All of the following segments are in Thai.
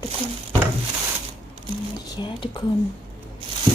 ทุกคนนี่แค่ทุกคน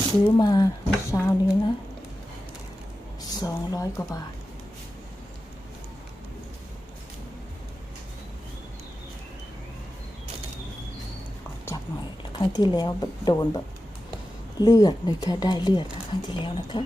ซื้อมาเมื่อเช้านี้นะสองร้อยกว่าบาท จับหน่อย ครั้งที่แล้วโดนแบบเลือดนะคะได้เลือดนะครั้งที่แล้วนะคะ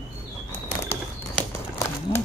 อืม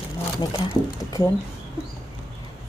จะรอดไหมคะทุกคน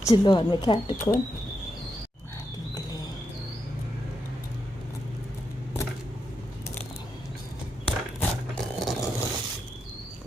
จะรอดไหมคะทุกคนมาดูกันเลย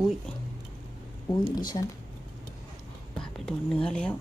อุ้ย อุ้ยดิฉันปาดไปโดนเนื้อแล้ว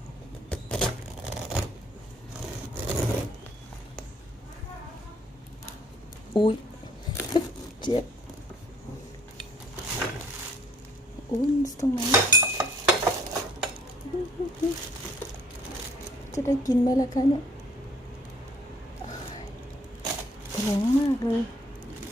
อุ้ยเจ็บอุ้ยตรงไหนจะได้กินไหมล่ะคะเนี่ยแข็งมากเลย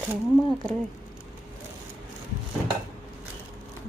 แข็งมากเลย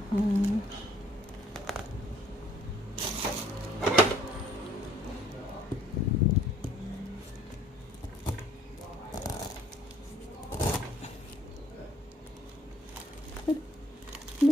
ลู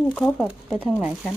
กเขาแบบไปทางไหนกัน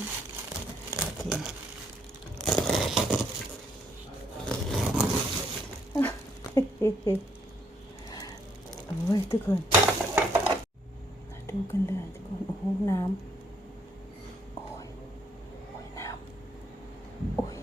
โอเคโอ้ยทุกคนมาดูกันเลยทุกคน โอ้โห น้ำ โอ้ย โอ้ย น้ำ โอ้ย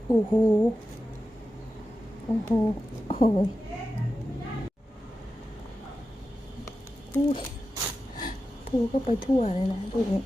โอ้โห โอ้โห โอ้ยอุ้ยพูก็ไปทั่วเลยนะลูกนี้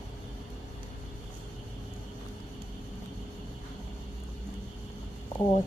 โอ้ย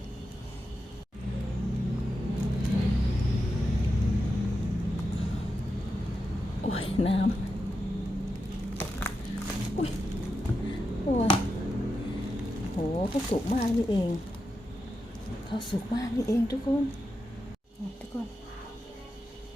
โอ้ยน้ำอุ้ยโอ้ยโห เขาสุกมากนี่เอง เขาสุกมากนี่เองทุกคน ทุกคน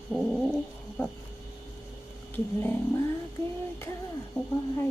โอ้แบบกลินแรงมากเลยค่ะว้าย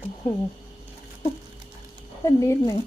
โอ้โหอันนิดหนึ่ง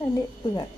อันนี้เปลือก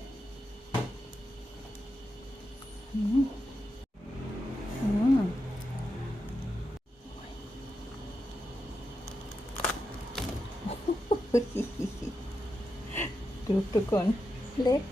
ดูทุกคนเล็ก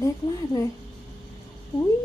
เล็กมากเลย อุ้ย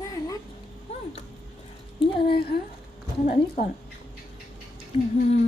น่ารักนี่อะไรคะทำอันนี้ก่อนอือหือ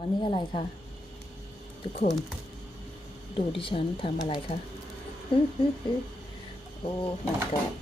อันนี้อะไรคะ ทุกคน ดูดิฉันทำอะไรคะโอ้ my god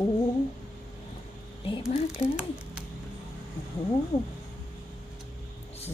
โอ้เละมากเลยโอ้โหโซ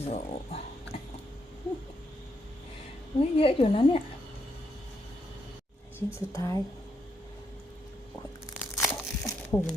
เฮ้ยเยอะอยู่นะเนี่ย ชิ้นสุดท้ายโอ้โห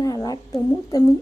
น่ารักตะมุตะมิ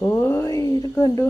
โอ้ยทุกคนดู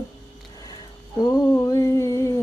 โอ้ย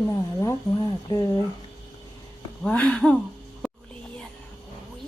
น่ารักมากเลย ว้าวทุเรียนอุ้ย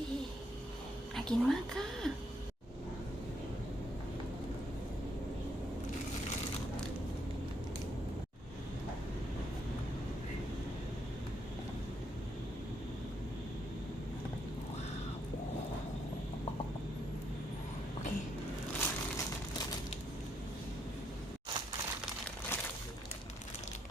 น่ากินมากค่ะ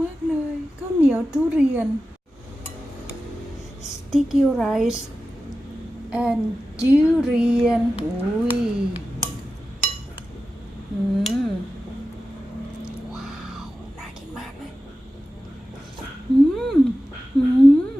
มากเลยข้าวเหนียวทุเรียน sticky rice and ทุเรียนอุ้ยอืมว้าว น่ากินมากเลย อืม อืม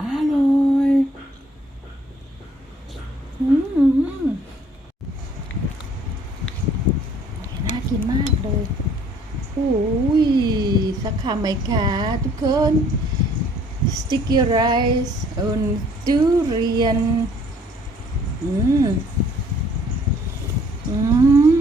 อร่อย อืมอืม น่ากินมาก เลยอุ้ยสักคำไหมคะทุกคน sticky rice อุนดูเรียน อืม อื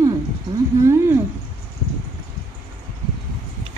ม อืม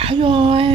อร่อย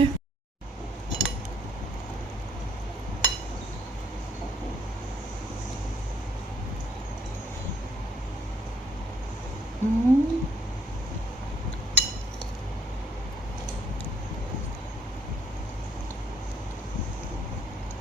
อืม อืม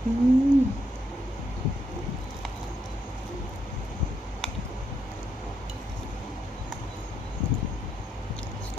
สต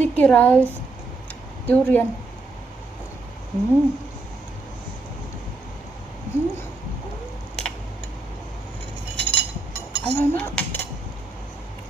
ิกกี้ไรซ์ดูเรียนอืมอืมอร่อยมาก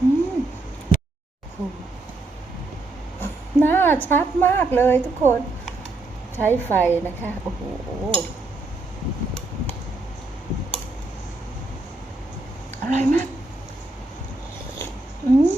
อืมโอ้หน้าชัดมากเลยทุกคน ใช้ไฟนะคะ โอ้โห ร่อยมาก อืม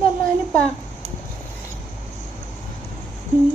ละลายในปากอืม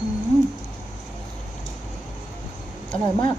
อืมอร่อยมาก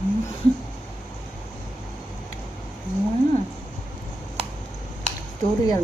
อืมอืมทุเรียน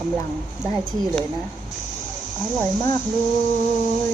กำลังได้ที่เลยนะ อร่อยมากเลย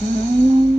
อืม